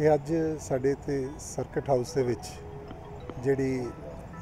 ਇਹ ਅੱਜ ਸਾਡੇ ਇੱਥੇ ਸਰਕਟ ਹਾਊਸ ਦੇ ਵਿੱਚ ਜਿਹੜੀ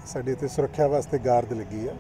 ਸਾਡੇ ਇੱਥੇ ਸੁਰੱਖਿਆ ਵਾਸਤੇ ਗਾਰਡ ਲੱਗੀ ਆ।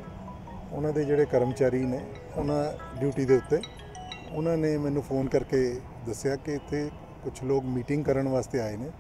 ਉਹਨਾਂ ਦੇ ਜਿਹੜੇ ਕਰਮਚਾਰੀ ਨੇ, ਉਹਨਾਂ ਡਿਊਟੀ ਦੇ ਉੱਤੇ, ਉਹਨਾਂ ਨੇ ਮੈਨੂੰ ਫੋਨ ਕਰਕੇ ਦੱਸਿਆ ਕਿ ਇੱਥੇ ਕੁਝ ਲੋਕ ਮੀਟਿੰਗ ਕਰਨ ਵਾਸਤੇ ਆਏ ਨੇ,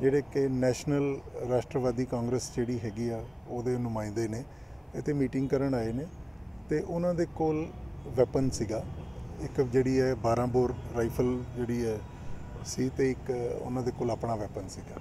ਜਿਹੜੇ ਕਿ ਨੈਸ਼ਨਲ ਰਾਸ਼ਟਰਵਾਦੀ ਕਾਂਗਰਸ ਜਿਹੜੀ ਹੈਗੀ ਆ, ਉਹਦੇ ਨੁਮਾਇੰਦੇ ਨੇ, ਇੱਥੇ ਮੀਟਿੰਗ ਕਰਨ ਆਏ ਨੇ ਤੇ ਉਹਨਾਂ ਦੇ ਕੋਲ ਵੈਪਨ ਸੀਗਾ। ਇੱਕ ਜਿਹੜੀ ਹੈ 12 ਬੋਰ ਰਾਈਫਲ ਜਿਹੜੀ ਹੈ ਸੀ ਤੇ ਇੱਕ ਉਹਨਾਂ ਦੇ ਕੋਲ ਆਪਣਾ ਵੈਪਨ ਸੀਗਾ।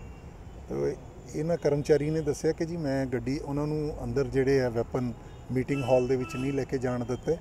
ਤੇ ਇਹਨਾਂ ਕਰਮਚਾਰੀ ਨੇ ਦੱਸਿਆ ਕਿ ਜੀ ਮੈਂ ਗੱਡੀ ਉਹਨਾਂ ਨੂੰ ਅੰਦਰ ਜਿਹੜੇ ਆ ਵੈਪਨ ਮੀਟਿੰਗ ਹਾਲ ਦੇ ਵਿੱਚ ਨਹੀਂ ਲੈ ਕੇ ਜਾਣ ਦਿੱਤੇ।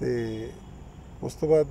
ਤੇ ਉਸ ਤੋਂ ਬਾਅਦ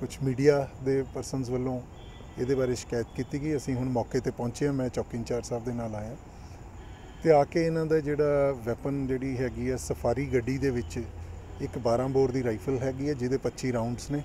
ਕੁਝ ਮੀਡੀਆ ਦੇ ਪਰਸਨਸ ਵੱਲੋਂ ਇਹਦੇ ਬਾਰੇ ਸ਼ਿਕਾਇਤ ਕੀਤੀ ਗਈ। ਅਸੀਂ ਹੁਣ ਮੌਕੇ ਤੇ ਪਹੁੰਚੇ ਹਾਂ। ਮੈਂ ਚੌਕੀ ਇੰਚਾਰਜ ਸਾਹਿਬ ਦੇ ਨਾਲ ਆਇਆ। ਤੇ ਆ ਕੇ ਇਹਨਾਂ ਦਾ ਜਿਹੜਾ ਵੈਪਨ ਜਿਹੜੀ ਹੈਗੀ ਆ ਸਫਾਰੀ ਗੱਡੀ ਦੇ ਵਿੱਚ ਇੱਕ 12 ਬੋਰ ਦੀ ਰਾਈਫਲ ਹੈਗੀ ਹੈ ਜਿਹਦੇ 25 ਰਾਉਂਡਸ ਨੇ।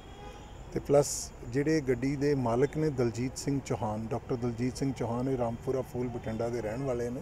ਤੇ ਪਲੱਸ ਜਿਹੜੇ ਗੱਡੀ ਦੇ ਮਾਲਕ ਨੇ ਦਲਜੀਤ ਸਿੰਘ ਚੌਹਾਨ ਡਾਕਟਰ ਦਲਜੀਤ ਸਿੰਘ ਚੌਹਾਨ ਇਹ ਰਾਮਪੁਰਾ ਫੂਲ ਬਟੰਡਾ ਦੇ ਰਹਿਣ ਵਾਲੇ ਨੇ।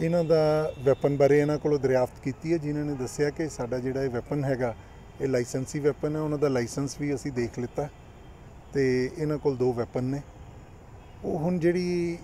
ਇਹਨਾਂ ਦਾ ਵੈਪਨ ਬਾਰੇ ਇਹਨਾਂ ਕੋਲੋਂ ਦਰਿਆਫਤ ਕੀਤੀ ਹੈ, ਜਿਨ੍ਹਾਂ ਨੇ ਦੱਸਿਆ ਕਿ ਸਾਡਾ ਜਿਹੜਾ ਇਹ ਵੈਪਨ ਹੈਗਾ, ਇਹ ਲਾਇਸੈਂਸੀ ਵੈਪਨ ਹੈ, ਉਹਨਾਂ ਦਾ ਲਾਇਸੈਂਸ ਵੀ ਅਸੀਂ ਦੇਖ ਲਿੱਤਾ ਤੇ ਇਹਨਾਂ ਕੋਲ ਦੋ ਵੈਪਨ ਨੇ। ਉਹ ਹੁਣ ਜਿਹੜੀ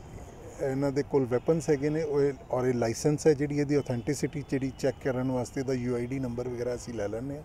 ਇਹਨਾਂ ਦੇ ਕੋਲ ਵੈਪਨਸ ਹੈਗੇ ਨੇ, ਉਹ ਔਰ ਇਹ ਲਾਇਸੈਂਸ ਹੈ ਜਿਹੜੀ ਇਹਦੀ ਆਥੈਂਟਿਸਿਟੀ ਜਿਹੜੀ ਚੈੱਕ ਕਰਨ ਵਾਸਤੇ ਦਾ ਯੂਆਈਡੀ ਨੰਬਰ ਵਗੈਰਾ ਅਸੀਂ ਲੈ ਲੈਂਦੇ ਆ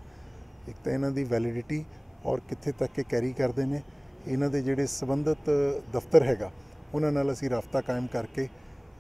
ਇੱਕ ਤਾਂ ਇਹਨਾਂ ਦੀ ਵੈਲਿਡਿਟੀ ਔਰ ਕਿੱਥੇ ਤੱਕ ਇਹ ਕੈਰੀ ਕਰਦੇ ਨੇ, ਇਹਨਾਂ ਦੇ ਜਿਹੜੇ ਸੰਬੰਧਿਤ ਦਫ਼ਤਰ ਹੈਗਾ, ਉਹਨਾਂ ਨਾਲ ਅਸੀਂ ਰਾਫਤਾ ਕਾਇਮ ਕਰਕੇ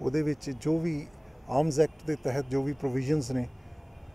ਉਹਦੇ ਵਿੱਚ ਜੋ ਵੀ ਆਰਮਸ ਐਕਟ ਦੇ ਤਹਿਤ ਜੋ ਵੀ ਪ੍ਰੋਵੀਜ਼ਨਸ ਨੇ,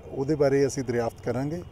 ਉਹਦੇ ਬਾਰੇ ਅਸੀਂ ਦਰਿਆਫਤ ਕਰਾਂਗੇ।